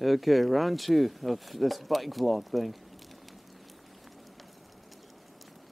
Okay, round two of this bike vlog thing.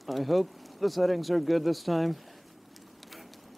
I hope the settings are good this time.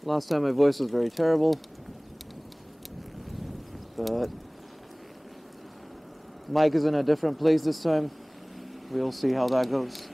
Last time my voice was very terrible. But mic is in a different place this time. We'll see how that goes.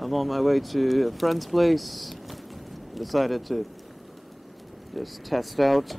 I'm on my way to a friend's place. Decided to just test out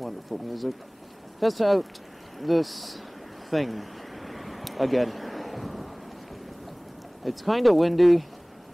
wonderful music. Test out this thing again. It's kind of windy.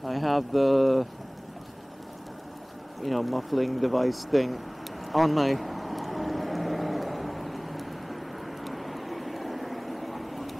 I have the you know muffling device thing on my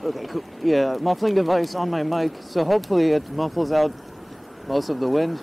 Okay, cool. Yeah, muffling device on my mic, so hopefully it muffles out most of the wind.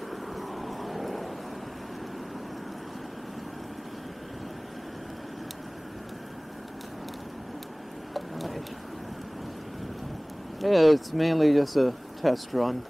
Yeah, it's mainly just a test run.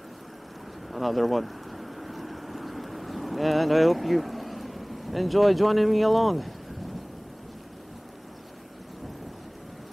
Another one. And I hope you enjoy joining me along.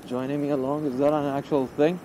Joining me along, is that an actual thing?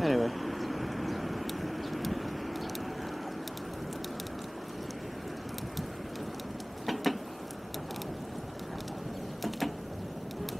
Anyway.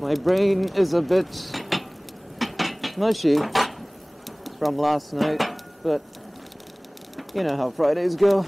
My brain is a bit mushy from last night, but you know how Fridays go.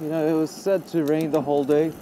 You know, it was said to rain the whole day.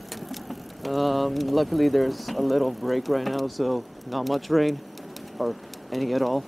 Um, luckily, there's a little break right now, so not much rain, or any at all.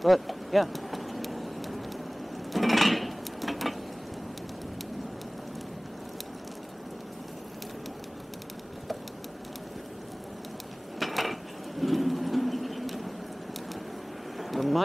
But yeah.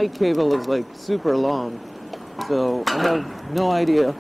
Cable is like super long, so I have no idea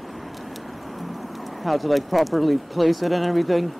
how to like properly place it and everything.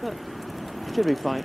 But should be fine.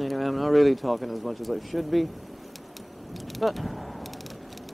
Anyway, I'm not really talking as much as I should be. But,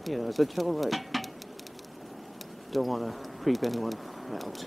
you know, it's a chill ride. Don't want to creep anyone out.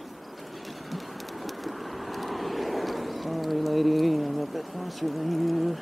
Sorry, lady, I'm a bit faster than you.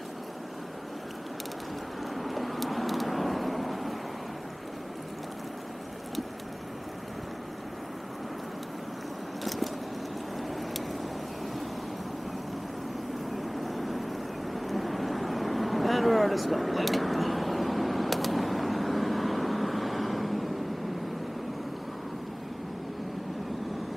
And we're at a stoplight.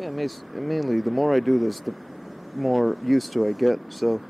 Yeah, mainly the more I do this, the more used to I get. So.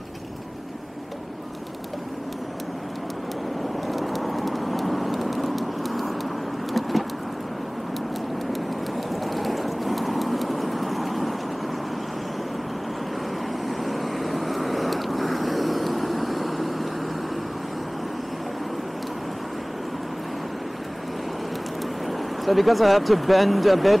So because I have to bend a bit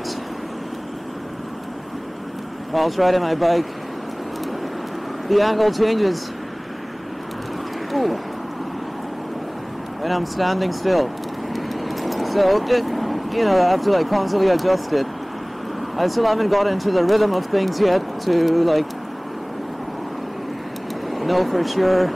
whilst riding my bike, the angle changes Ooh. when I'm standing still. So it, you know, I have to like constantly adjust it. I still haven't got into the rhythm of things yet to like know for sure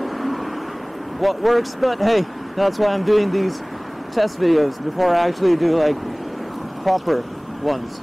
what works, but hey, that's why I'm doing these test videos before I actually do like proper ones.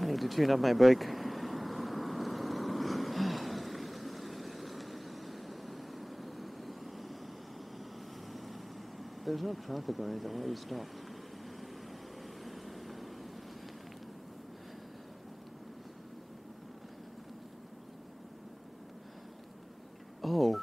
I need to tune up my bike. There's no traffic or anything. Why you stopped? Oh,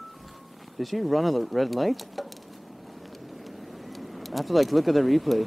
did she run a red light? I have to like look at the replay.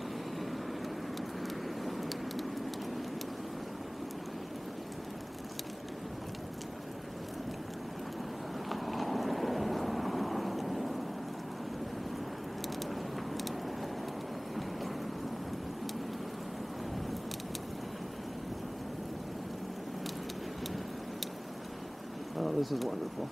Oh, this is wonderful.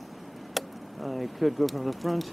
I could go from the front.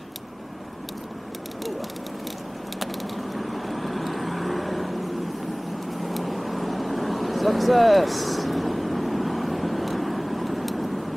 Success!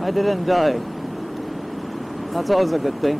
I didn't die. That's always a good thing.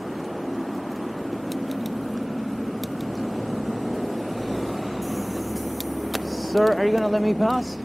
Sir, are you gonna let me pass?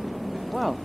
Wow.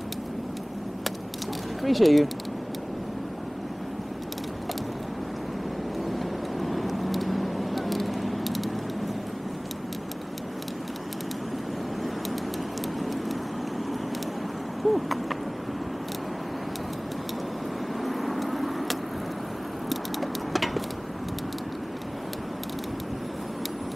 Appreciate you.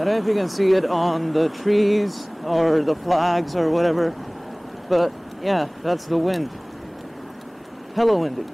I don't know if you can see it on the trees or the flags or whatever, but yeah, that's the wind. Hello, windy.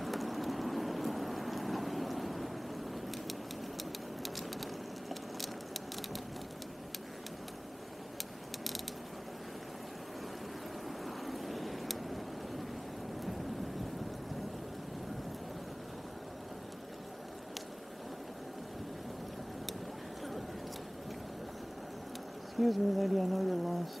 Excuse me, lady, I know you're lost.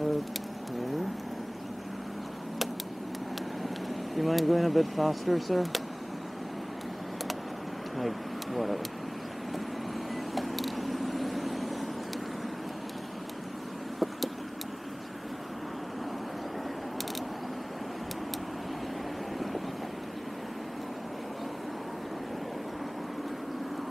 Okay. You mind going a bit faster, sir? Like, whatever.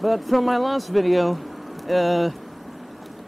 But from my last video, uh,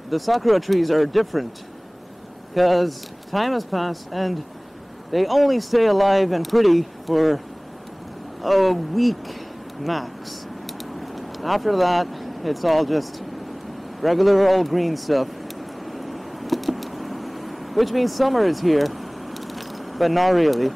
the sakura trees are different because time has passed and they only stay alive and pretty for a week max. After that, it's all just regular old green stuff. Which means summer is here, but not really.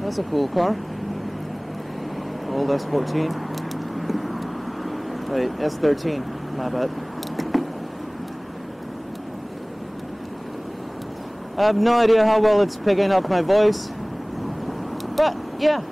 That's a cool car. Old S14. Wait, S13. My bad. I have no idea how well it's picking up my voice. But yeah.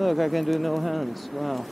Look, I can do no hands. Wow.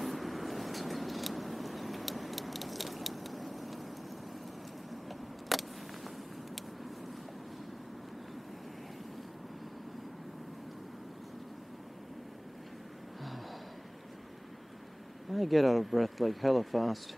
I get out of breath like hella fast.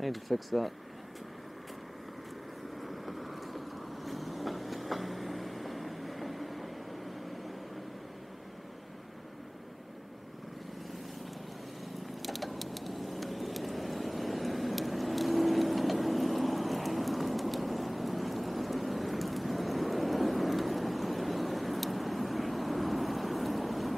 I need to fix that.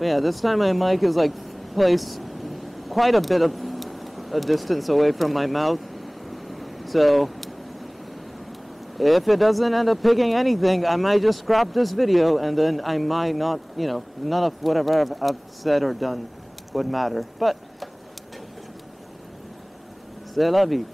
But yeah, this time my mic is like placed quite a bit of a distance away from my mouth. So if it doesn't end up picking anything, I might just scrap this video and then I might not, you know, none of whatever I've, I've said or done would matter. But c'est la vie.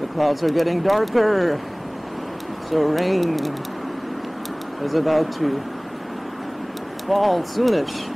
The are getting darker, so rain is about to fall soonish.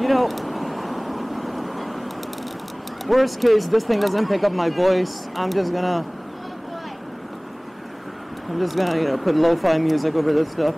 You know, worst case, this thing doesn't pick up my voice. I'm just gonna, I'm just gonna, you know, put lo-fi music over this stuff.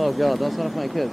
Oh god, that's one of my kids.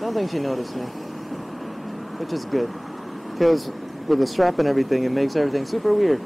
Don't think she noticed me. Which is good. Because with the strap and everything, it makes everything super weird.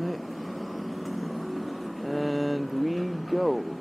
Right. And we go.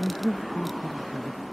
What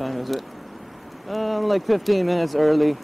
time is it? Um, like 15 minutes early.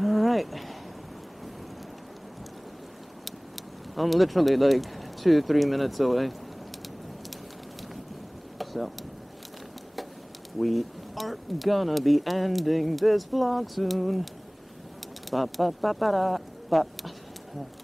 All right. I'm literally like two, three minutes away. So, we are gonna be ending this vlog soon. Ba, ba, ba, ba, da, ba.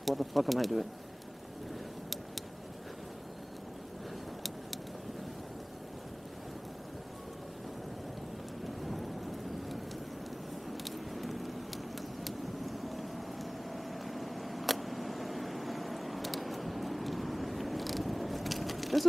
What the fuck am I doing?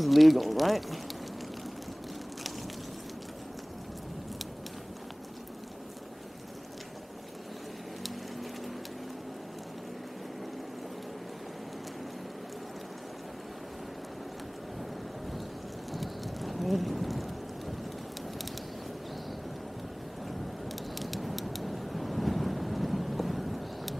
Is legal,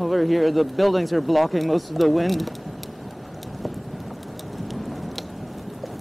over here. The buildings are blocking most of the wind.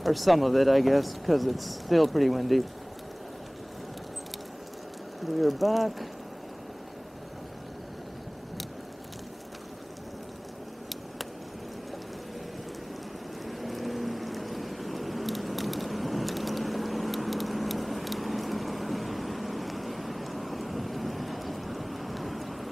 Or some of it, I guess, because it's still pretty windy. We are back.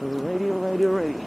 Radio, radio, radio.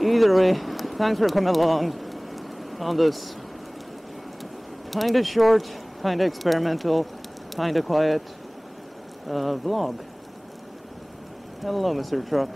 Either way, thanks for coming along on this kind of short, kind of experimental, kind of quiet uh, vlog. Hello, Mr. Truck.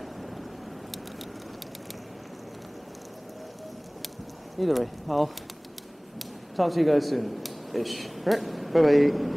Either way, I'll talk to you guys soon ish. All right. Bye bye.